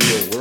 real world.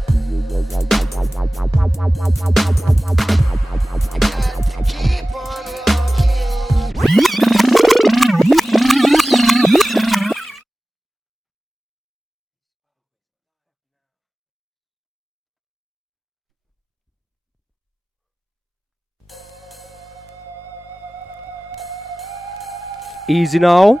Easy now.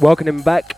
Welcome him back.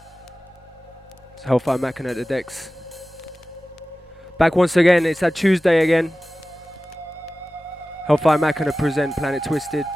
It's Hellfire Mackin at the decks. Back once again, it's that Tuesday again. Hellfire Mackin to present Planet Twisted.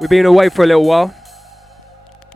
We've been away for a little while,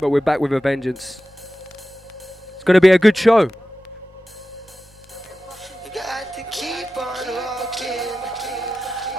but we're back with a vengeance. It's going to be a good show.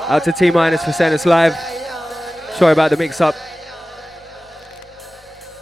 Out to T Minus for sending us live. Sorry about the mix up.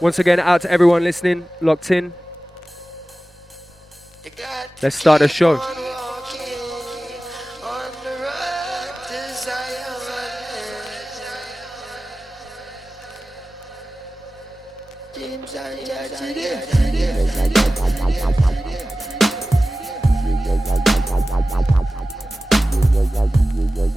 Once again, out to everyone listening, locked in. Let's start the show.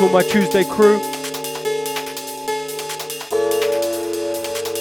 To all my Tuesday crew.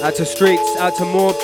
Out to Streets, out to Morb.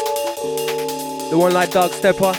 The one like Dark Stepper.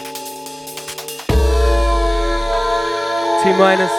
T minus.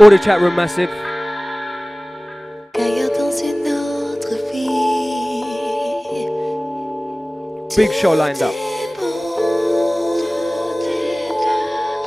All the chat room massive. Big show lined up.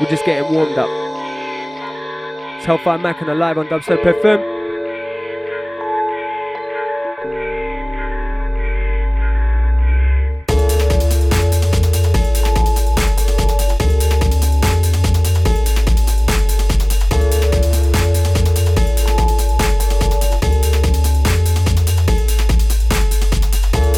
We're just getting warmed up. Hellfire Mackin alive on Dubstep FM.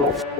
Right.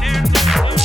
And.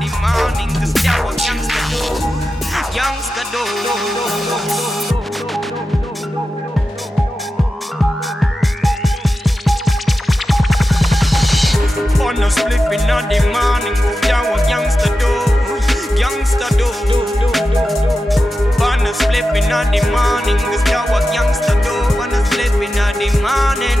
In the morning, yeah, what youngster do. On a split in the morning,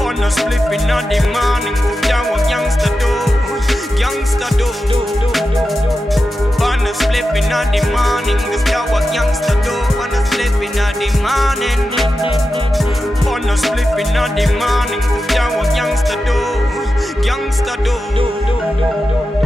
on a split in the morning, yeah, what youngster do, youngster do. On a split in the morning, yeah, what youngster do. On a split in the morning, on a split in the morning, yeah, what youngster do youngster do. Pass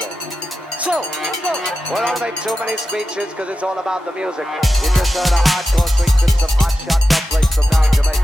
Well, I'll make too many speeches because it's all about the music. You just heard a hardcore with some hot shot dubplates from down Jamaica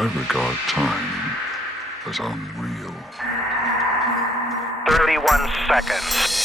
I regard time as unreal. 31 seconds.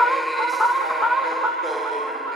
Thank you.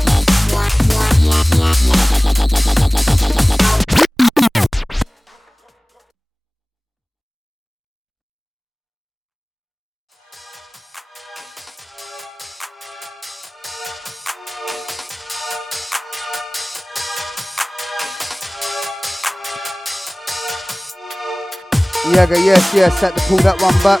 Yaga, yes, yes, had to pull that one back.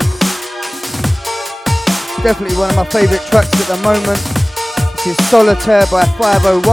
Definitely one of my favourite tracks at the moment. This is Solitaire by 501.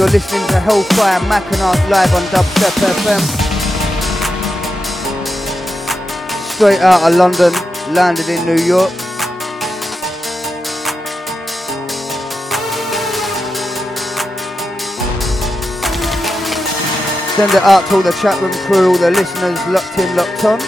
You're listening to Hellfire Mackinac live on Dubstep FM. Straight out of London, landed in New York. Send it out to all the chat room crew, all the listeners locked in, locked on,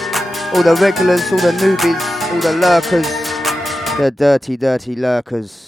all the regulars, all the newbies, all the lurkers, the dirty, dirty lurkers.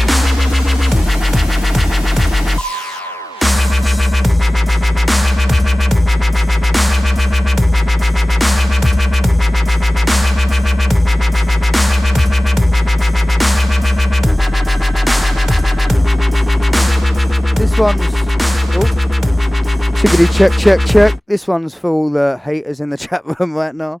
check, check, check. This one's for all the haters in the chat room right now.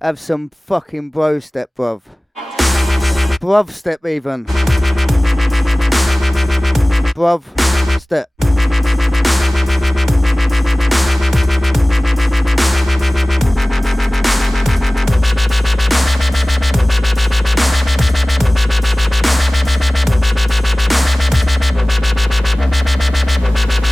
Have some fucking bro step, bruv. Bruv step, even. Bruv.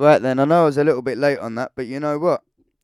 Right then, I know I was a little bit late on that, but you know what?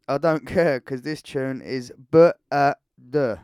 I don't care because this tune is but at the.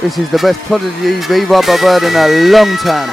This is the best Prodigy reverb I've heard in a long time.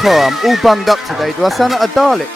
Oh, I'm all bunged up today. Do I sound like a Dalek?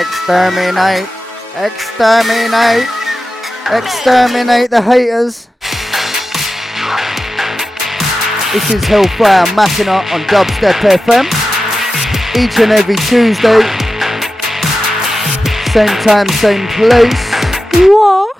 Exterminate, exterminate, exterminate the haters. This is Hellfire Machina on Dubstep FM. Each and every Tuesday. Same time, same place. What?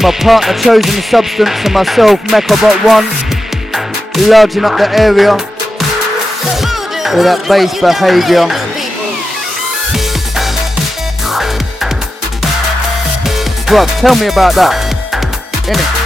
My partner Chosen the Substance and myself, Mechabot One, larging up the area with that bass behaviour. Bruv, tell me about that. Innit?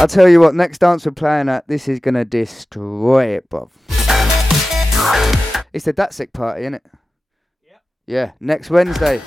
I'll tell you what, next dance we're playing at, this is gonna destroy it, bruv. It's the Datsik party, innit? Yeah, next Wednesday.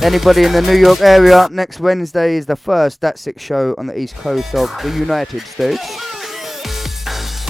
Anybody in the New York area, next Wednesday is the first Datsik show on the east coast of the United States.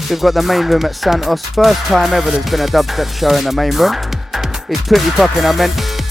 We've got the main room at Santos. First time ever there's been a dubstep show in the main room. It's pretty fucking immense.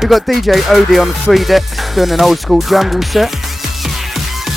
We've got DJ Odie on three decks doing an old school jungle set.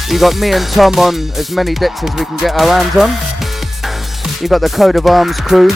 You got me and Tom on as many decks as we can get our hands on. You got the Code of Arms crew.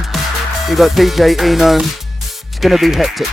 You got DJ Eno. It's gonna be hectic.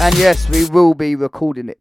And yes, we will be recording it.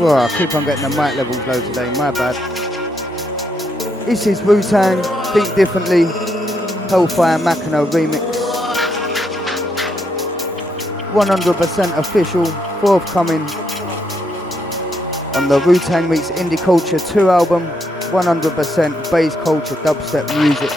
Well, I keep on getting the mic levels low today, my bad. This is Wu Tang, Think Differently, Hellfire Machina remix. 100% official, forthcoming on the Wu Tang Meets Indie Culture 2 album. 100% bass culture, dubstep music.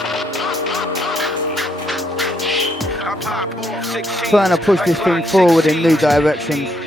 Trying to push this thing forward in new directions.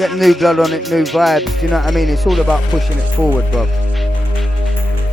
Get new blood on it, new vibes. Do you know what I mean? It's all about pushing it forward, bro.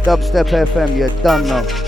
Dubstep FM, you're done now.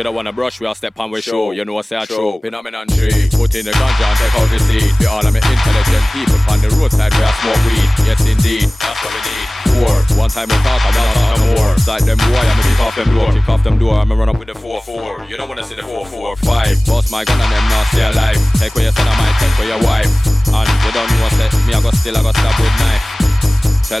You don't wanna brush, we all step on we show. You know I say I throw. Phenomenon three. Put in the ganja and take out the seed. We all of me intelligent people on the roadside we are smoke weed. Yes indeed, that's what we need. Four. One time we talk, I'm gonna talk no more. Side them boy, I'm gonna kick off them door. Kick off them door, I'ma run up with the four four. You don't wanna see the four four five. Boss my gun and them not stay alive. Take where your son, I might take for your wife. And you don't know what me, I go still, I go stab with knife. Tell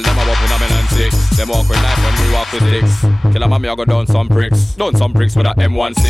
them about phenomenon six. Them walk with knife when we walk with sticks. Kill a mommy, I go down some bricks. Down some bricks with a M16.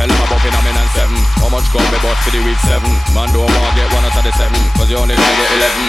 Tell them about phenomenon seven. How much gun we bought for the week seven? Man don't wanna get one out of the seven. Cause you only gonna get eleven.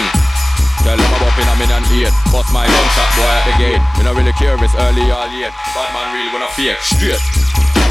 Tell them about phenomenon eight. Bust my gunshot boy at the gate. Me not really care it's early or late. Bad man real when I fake. Straight.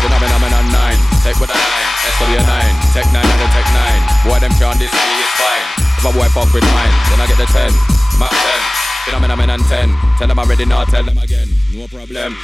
Phenomenon nine. Take with a nine. SW nine. Tech nine and the tech nine. Boy them can't this me is fine. If a boy fuck with mine, then I get the ten. Mac ten. Phenomenon men and ten. Tell them already now, tell them again. No problem.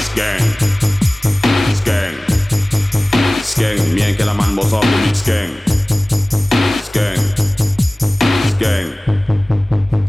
Skang. Skang. Skang. Me and la man boss off the big skang. Skang. Skang.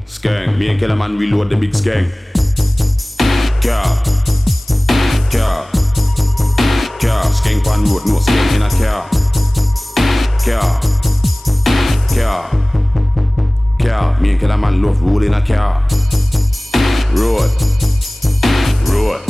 Skang. Me and la man reload the big skang. Car. Car. Car. Skang pan road, no skang in a car. Car. Car car. Me and kill a man love roll in a car. Road, road,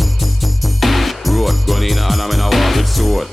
road. Gun in hand, I'm in a war with sword,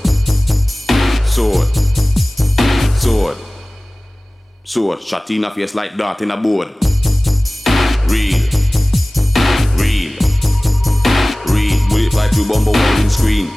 sword, sword, sword. Shot in a face like dart in a board. Real, real, real. Bullet fly through bumble welding screen,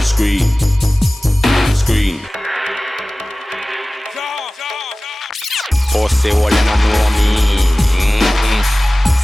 screen, screen. Pussy hole, you don't know me. Mm-hmm.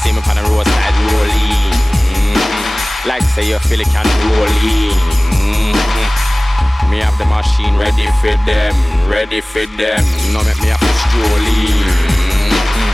See me on the roadside rolling. Mm-hmm. Like say you feel it can rolling. Mm-hmm. Me have the machine ready for them, ready for them. No make me have to stroll in. Mm-hmm.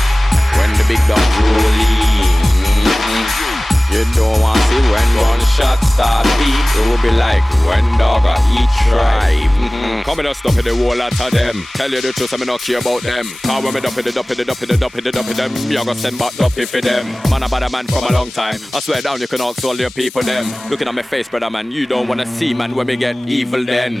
When the big dog rolling. Mm-hmm. You don't want to see when gunshot start beat. It will be like when dog a eat tribe. Mm-hmm. Come and stop in the whole lot of them. Tell you the truth, I'm not care about them. Cause when me dump in the dump in the dump in the dump in the dump in them, me a go send back dumpy for them. Man about a man from a long time. I swear down, you can ask all your people them. Looking at my face, brother man, you don't wanna see man when me get evil then.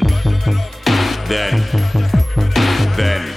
Then, then,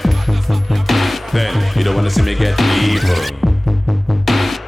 then. You don't wanna see me get evil,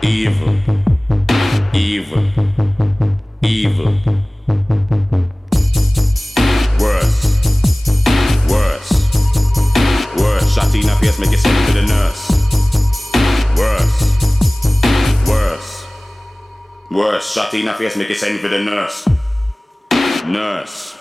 evil, evil, evil. Worse, worse, worse. Shot in a face, make you send it to the nurse. Worse, worse, worse. Shot in a face, make you send it to the nurse. Nurse,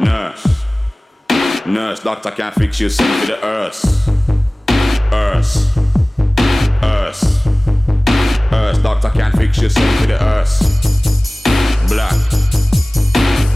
nurse. Nurse, doctor can't fix you, send to the. Earth. Earth. Doctor can't fix you, send to the earth. Black.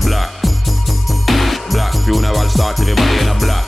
Black. Black. Funeral start everybody in a black.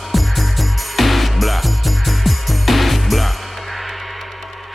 Black. Black.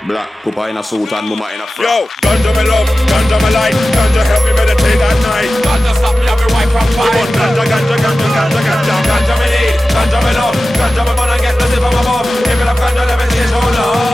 Black. Papa in a suit and mama in a frock. Yo, ganja me love, ganja me like, ganja help me meditate at night. Ganja stop me, have me wife from fight. Ganja, ganja, ganja, ganja, ganja, ganja me need, ganja me love, ganja me wanna get blessed from above. If it have ganja, let me see it show love.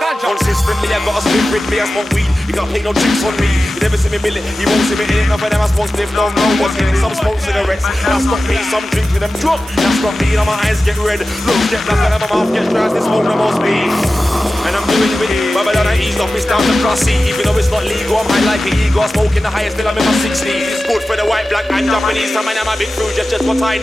Ganja. Consistently, I got a with me, I smoke weed. You can't play no tricks on me. You never see me mill it, you won't see me in it. None of them I smoke stiff, no, no. Was hitting some smoke cigarettes. That's not me, some drink with them drunk. That's not me, now my eyes get red. Looks get black and my mouth gets dry this smoke no more speed. And I'm doing with it with Babylon I ease off, it's down to cross sea. Even though it's not legal, I'm high like an ego Smoking the highest till I'm in my 60s It's good for the white, black and Japanese. Some man I'm a big fruit, just, just what I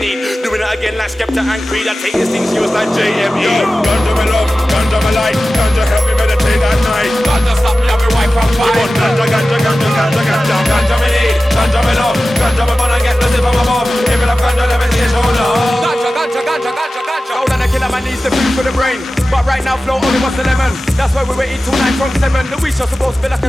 need. Doing it again like Skepta and Creed. I take this thing serious like JME Yo, ganja me love, ganja me light Ganja help me meditate at night. Ganja stop me, have me wife from fight. Ganja, ganja, ganja, ganja, ganja Ganja me need, ganja me love Ganja me wanna get blessed from above If it have ganja, let me see it show love Ganja, ganja, ganja, ganja, Hold on, a killer man needs the food for the brain. But right now flow only wants 11 That's why we waiting till 9 from 7 The week's just supposed to be like a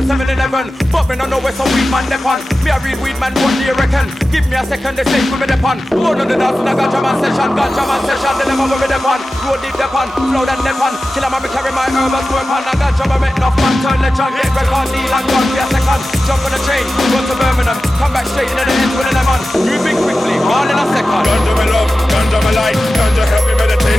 7-11 But me no know where some weed man dep on Me I read weed man, what do you reckon? Give me a second, they say put me dep on Born on the dance in a ganja man session? Ganja man session, they never where me dep on Road deep dep on, flow then dep on Killer man, me carry my herbal weapon A ganja man make enough man turn the legend. Get record, deal and gun, be a second. Jump on the train, go to Birmingham. Come back straight into the end with a lemon. Moving quickly, all in a second. Ganja me love, ganja me light. Ganja help me meditate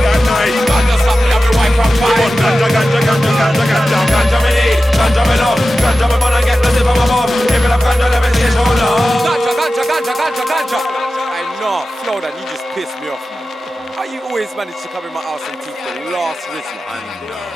at night? Ganja stop me, have me wife from fight. Ganja, ganja, ganja, ganja, ganja Ganja me need, ganja me love. Ganja me wanna get blessed from above If it have ganja, let me see it show love Ganja, ganja, ganja, ganja, ganja. I know, Flow, you just pissed me off, man. How you always manage to come in my house and teach the last rhythm?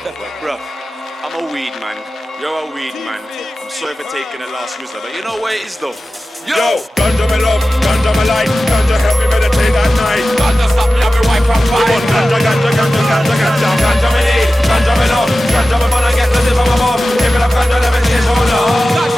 Bruh, I'm a weed man. You're a weed man. I'm sorry for taking the last whistle, but you know where it is though. Yo, ganja me love, ganja me light, ganja help me meditate at night. Ganja stop me, have me wife from fight. Ganja, ganja, ganja, ganja, ganja, ganja me need, ganja me love, ganja me wanna get blessed from above. If it have ganja, let me it show love.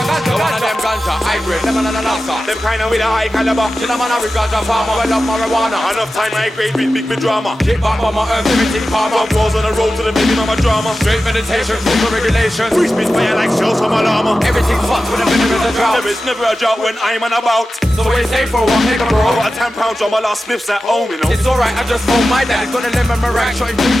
Ganja, ganja, one of them ganja, hybrid, lemon and anasa. Them kind of with a high caliber. Kill a man a ganja farmer, we love marijuana. Enough time I grade with big me drama. Kick back on my earth, everything farmer. From walls on the road to the baby mama drama. Straight meditation, rules and regulations. Free speech fire like shells from alarma. Everything fucked with a bit of a drought. There is never a drought when I'm on about. So you say for one nigga, bro? I got a 10 pound on my last spliffs at home, you know. It's alright, I just told my dad. He's gonna let my rack shot him clean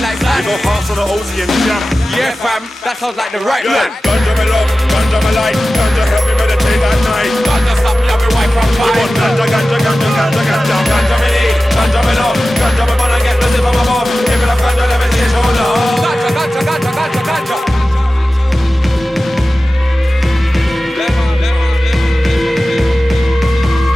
like that. You go hearts on the OC and jam. Yeah, fam, that sounds like the right man. Ganja me love, ganja me light, ganja help me meditate at night. Ganja stop me, have me wife from fight. Ganja, ganja, ganja, ganja, ganja, ganja me ganja me love, ganja me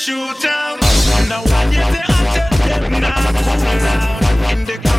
shoot down. Now I get the answer, them not cool. In the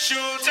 shoot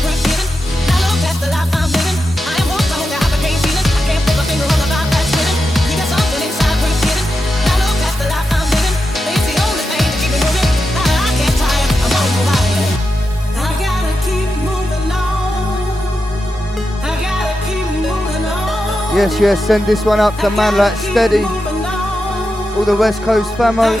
Send this one up to man like steady. All the West Coast famo.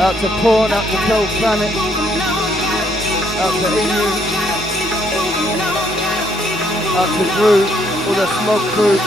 Out to Porn, out to Cold Planet. Out to EU. Out to Drew, all the smoke crew.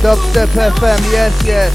Dubstep FM, yes, yes.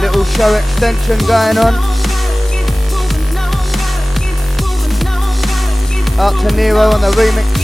Little show extension going on. Up to Nero on the remix.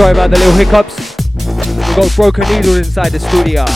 Sorry about the little hiccups. We've got broken needles inside the studio.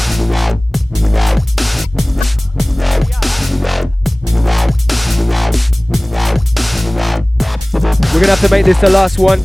We're gonna have to make this the last one.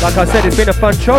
Like I said, it's been a fun show.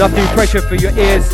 Nothing pressure for your ears.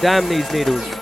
Damn these needles.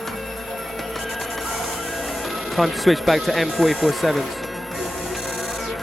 Time to switch back to M447s.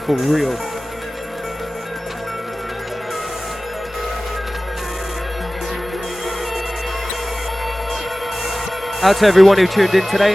For real. Out to everyone who tuned in today.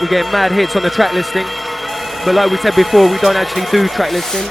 We're getting mad hits on the track listing. But like we said before, we don't actually do track listing.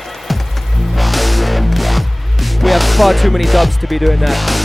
We have far too many dubs to be doing that.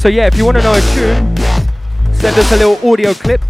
So yeah, if you want to know a tune, send us a little audio clip.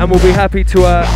And we'll be happy to uh,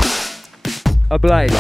oblige.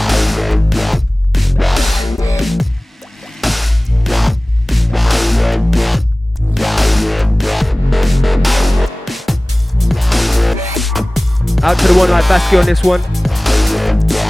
Out to the one like Basky on this one.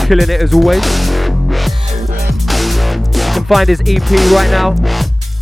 Killing it as always. You can find his EP right now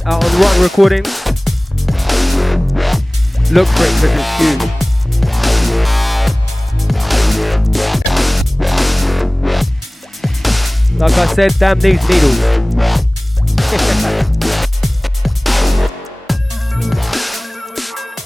out on Rock Recordings. Look for it because it's huge. Like I said, damn these needles.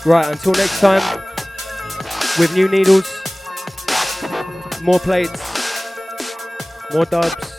right, until next time, with new needles, more plates, more dubs.